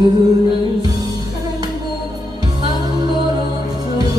그분을 살고 안 걸어져도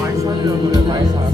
많이 살려고 그래 많이 살아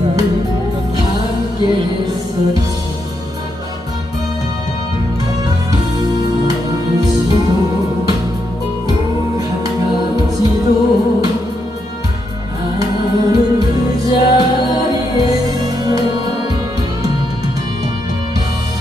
함께 했었지.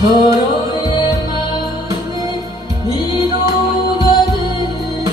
서로의 마음에 위로가 되는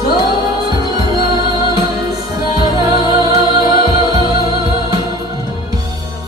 소중한 사람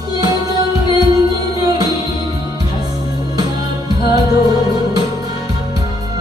예전 웬일이 가슴 아파도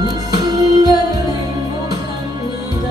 이 순간은 행복합니다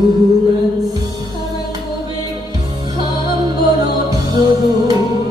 그날 사랑 고백 한 번 없어도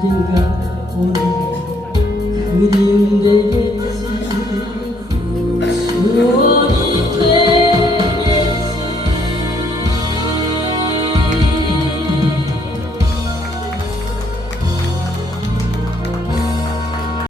언젠가 오늘 그리움 되게